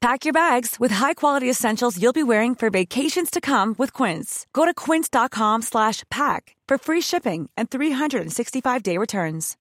Pack your bags with high-quality essentials you'll be wearing for vacations to come with Quince. Go to quince.com slash pack for free shipping and 365-day returns.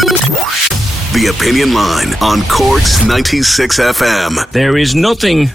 The Opinion Line on Cork's 96 FM. There is nothing,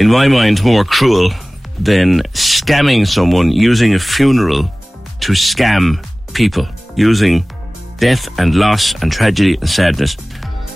in my mind, more cruel than scamming someone using a funeral to scam people, using death and loss and tragedy and sadness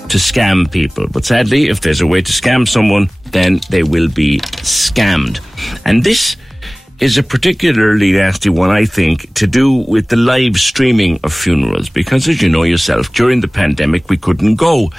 to scam people. But sadly, if there's a way to scam someone, then they will be scammed. And this is a particularly nasty one, I think, to do with the live streaming of funerals. Because as you know yourself, during the pandemic, we couldn't go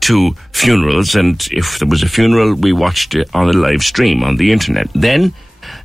to funerals. And if there was a funeral, we watched it on a live stream on the internet. Then,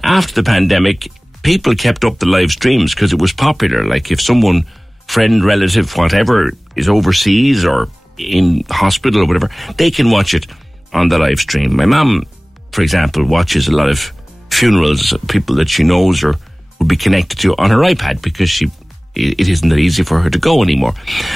after the pandemic, people kept up the live streams because it was popular. Like if someone, friend, relative, whatever, is overseas or in hospital or whatever, they can watch it on the live stream. My mum, for example, watches a lot of funerals, people that she knows or would be connected to on her iPad because she it isn't that easy for her to go anymore.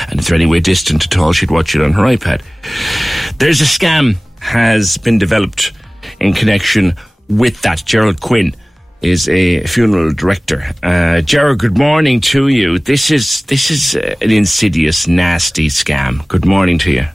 And if they're anywhere distant at all, she'd watch it on her iPad. There's a scam has been developed in connection with that. Gerard Quinn is a funeral director. Uh, Gerard, good morning to you. This is this is uh, an insidious, nasty scam. Good morning to you.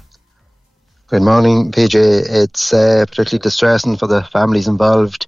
Good morning, PJ. It's uh, particularly distressing for the families involved.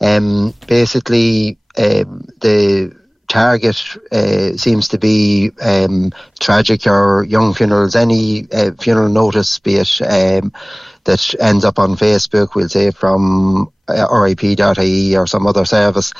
Um, basically, um, the target uh, seems to be um, tragic or young funerals. Any uh, funeral notice, be it um, that ends up on Facebook, we'll say from uh, RIP.ie or some other service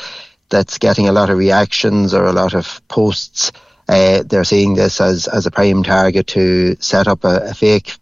that's getting a lot of reactions or a lot of posts. Uh, they're seeing this as, as a prime target to set up a, a fake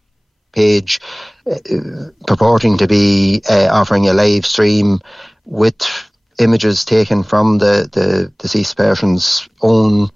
page uh, purporting to be uh, offering a live stream with images taken from the, the deceased person's own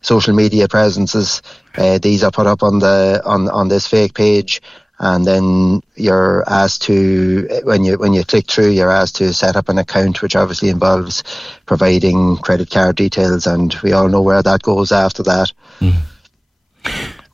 social media presences. Uh, these are put up on the on on this fake page, and then you're asked to when you when you click through, you're asked to set up an account, which obviously involves providing credit card details, and we all know where that goes after that. Mm.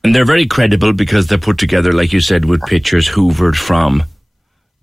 And they're very credible because they're put together, like you said, with pictures hoovered from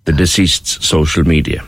the deceased's social media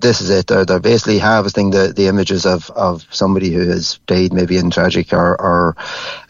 this is it. They're, they're basically harvesting the, the images of, of somebody who has died maybe in tragic or, or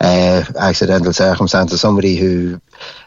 uh, accidental circumstances, somebody who,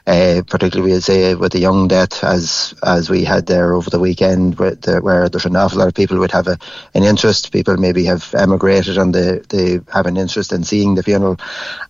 uh, particularly we'd say with a young death, as as we had there over the weekend, where, the, where there's an awful lot of people would have a, an interest. People maybe have emigrated and they, they have an interest in seeing the funeral.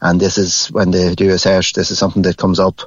And this is when they do a search, this is something that comes up.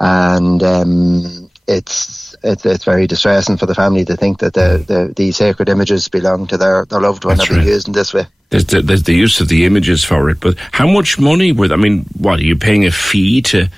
And um, it's it's it's very distressing for the family to think that the, the these sacred images belong to their, their loved one That's are being right. used in this way. There's the, there's the use of the images for it, but how much money were? I mean, what are you paying a fee to,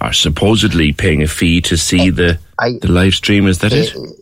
or supposedly paying a fee to see the I, the live stream? Is that it? it?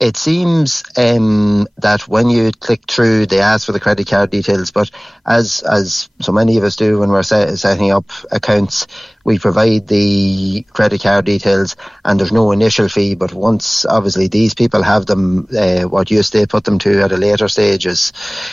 It seems um, that when you click through, they ask for the credit card details. But as as so many of us do when we're set, setting up accounts, we provide the credit card details, and there's no initial fee. But once, obviously, these people have them, uh, what use they put them to at a later stage is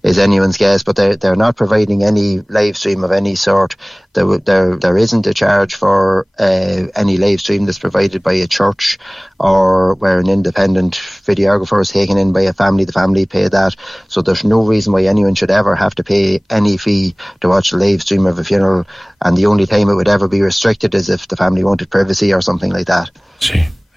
is anyone's guess. But they're they're not providing any live stream of any sort. There there there isn't a charge for uh, any live stream that's provided by a church or where an independent videographer is taken in by a family. The family pay that, so there's no reason why anyone should ever have to pay any fee to watch a live stream of a funeral. And the only time it would ever be restricted is if the family wanted privacy or something like that. See,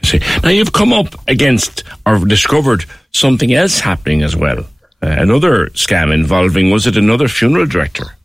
see. Now you've come up against or discovered something else happening as well. uh, another scam involving, was it another funeral director?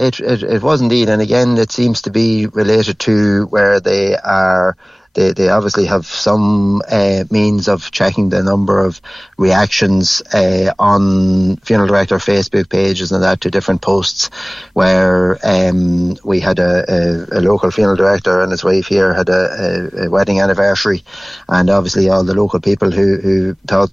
It, it, it was indeed, and again, it seems to be related to where they are they, they obviously have some uh, means of checking the number of reactions uh, on funeral director Facebook pages and that to different posts where um, we had a, a, a, local funeral director and his wife here had a, a, wedding anniversary. And obviously all the local people who, who thought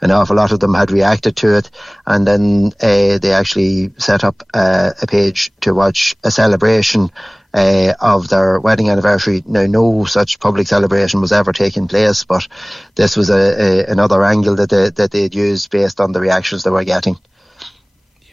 an awful lot of them had reacted to it, and then uh, they actually set up uh, a page to watch a celebration uh, of their wedding anniversary. Now, no such public celebration was ever taking place, but this was a, a another angle that they, that they'd used based on the reactions they were getting.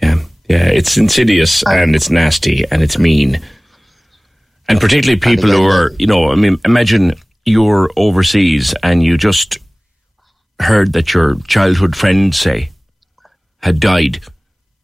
Yeah, yeah, it's insidious and, and it's nasty and it's mean, and particularly people again, who are, you know, I mean, imagine you're overseas and you just heard that your childhood friend, say, had died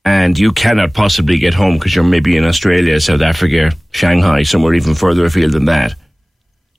and you cannot possibly get home because you're maybe in Australia, South Africa, Shanghai, somewhere even further afield than that,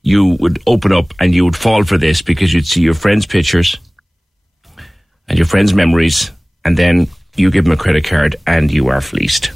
you would open up and you would fall for this because you'd see your friends' pictures and your friends' memories, and then you give them a credit card and you are fleeced.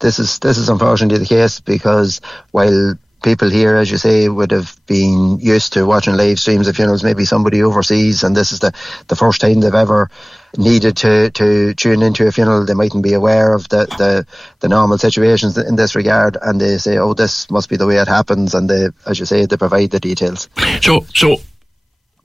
This is this is unfortunately the case because while people here, as you say, would have been used to watching live streams of funerals, maybe somebody overseas, and this is the, the first time they've ever needed to, to tune into a funeral. They mightn't be aware of the, the, the normal situations in this regard, and they say, oh, this must be the way it happens, and they, as you say, they provide the details. So, so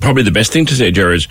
probably the best thing to say, Gerard,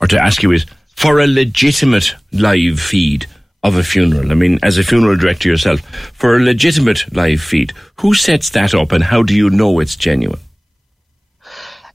or to ask you is, for a legitimate live feed, of a funeral? I mean, as a funeral director yourself, for a legitimate live feed, who sets that up and how do you know it's genuine?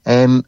Um,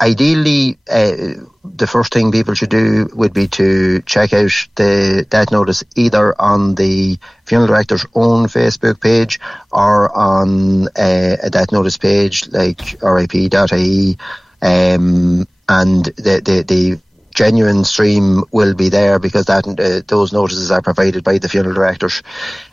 ideally, uh, the first thing people should do would be to check out the death notice either on the funeral director's own Facebook page or on uh, a death notice page like rip.ie. Um, and the, the, the genuine stream will be there because that uh, those notices are provided by the funeral directors.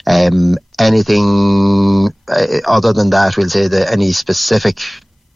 Um, anything uh, other than that, we'll say that any specific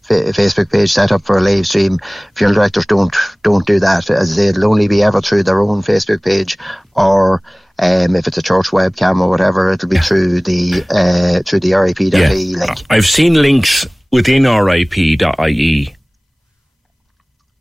Facebook page set up for a live stream. Funeral directors don't don't do that. As I say, it'll only be ever through their own Facebook page, or um, if it's a church webcam or whatever, it'll be yeah. through the uh, through the RIP.ie yeah. link. I've seen links within RIP.ie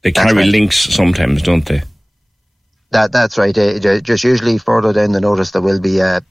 they carry right. links sometimes, don't they? That that's right. Uh, just usually further down the notice, there will be a,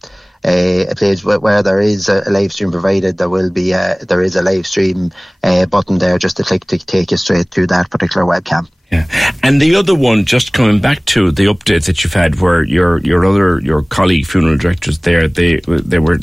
a, a page where, there is a, live stream provided. There will be a, there is a live stream uh, button there just to click to take you straight to that particular webcam. Yeah, and the other one, just coming back to the updates that you've had, where your your other your colleague funeral directors there, they they were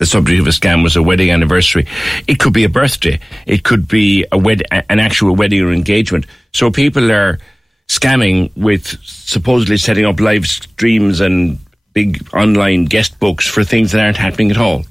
the subject of a scam was a wedding anniversary. It could be a birthday. It could be a wed- an actual wedding or engagement. So people are scamming with supposedly setting up live streams and big online guest books for things that aren't happening at all.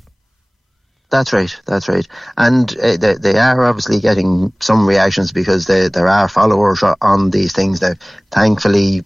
That's right. That's right. And uh, they, they are obviously getting some reactions because they, there are followers on these things. That thankfully,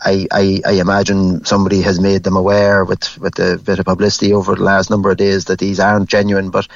I, I, I, imagine somebody has made them aware with, with a bit of publicity over the last number of days that these aren't genuine, but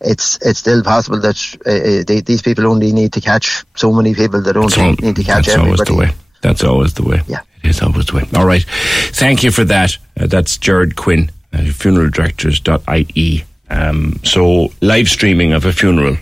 it's it's still possible that uh, uh they, these people only need to catch so many people that don't all, need to catch that's everybody. Always the way. That's always the way. Yeah. It is always the way. All right. Thank you for that. Uh, that's Gerard Quinn, uh, funeraldirectors.ie. Um, so, live streaming of a funeral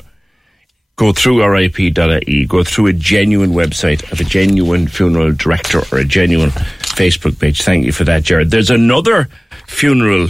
go through rip.ie, go through a genuine website of a genuine funeral director or a genuine Facebook page. Thank you for that, Gerard. There's another funeral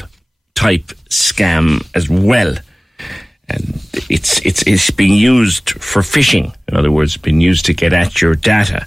type scam as well. And it's it's it's being used for phishing. In other words, being used to get at your data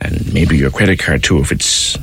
and maybe your credit card too if it's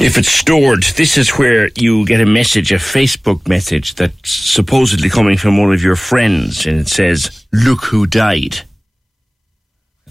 if it's stored, this is where you get a message, a Facebook message that's supposedly coming from one of your friends, and it says, Look who died.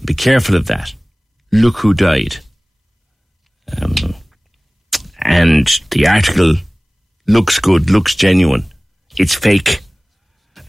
Be careful of that. Look who died. Um, and the article looks good, looks genuine. It's fake.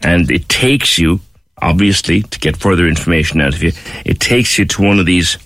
And it takes you, obviously, to get further information out of you, it takes you to one of these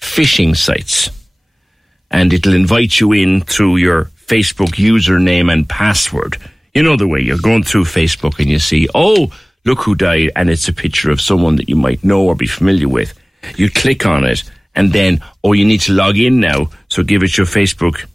phishing sites and it'll invite you in through your Facebook username and password. You know the way you're going through Facebook and you see, oh, look who died, and it's a picture of someone that you might know or be familiar with. You click on it, and then, oh, you need to log in now, so give it your Facebook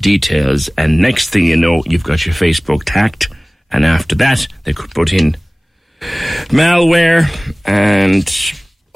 details, and next thing you know, you've got your Facebook tagged, and after that, they could put in malware and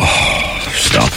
oh, stop.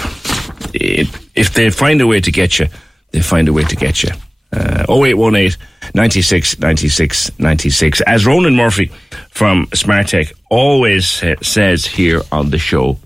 If they find a way to get you, they find a way to get you. Uh, 0818 96 96 96. As Ronan Murphy from Smartech always says here on the show,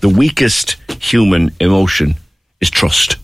the weakest human emotion is trust.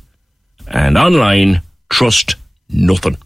And online, trust nothing.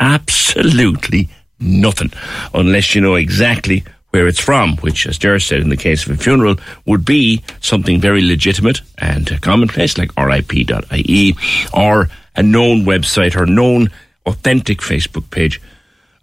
Absolutely nothing. Unless you know exactly where it's from, which, as Ger said in the case of a funeral, would be something very legitimate and commonplace like rip.ie or a known website or known authentic Facebook page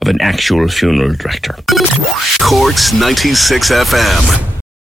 of an actual funeral director. Cork's 96 FM.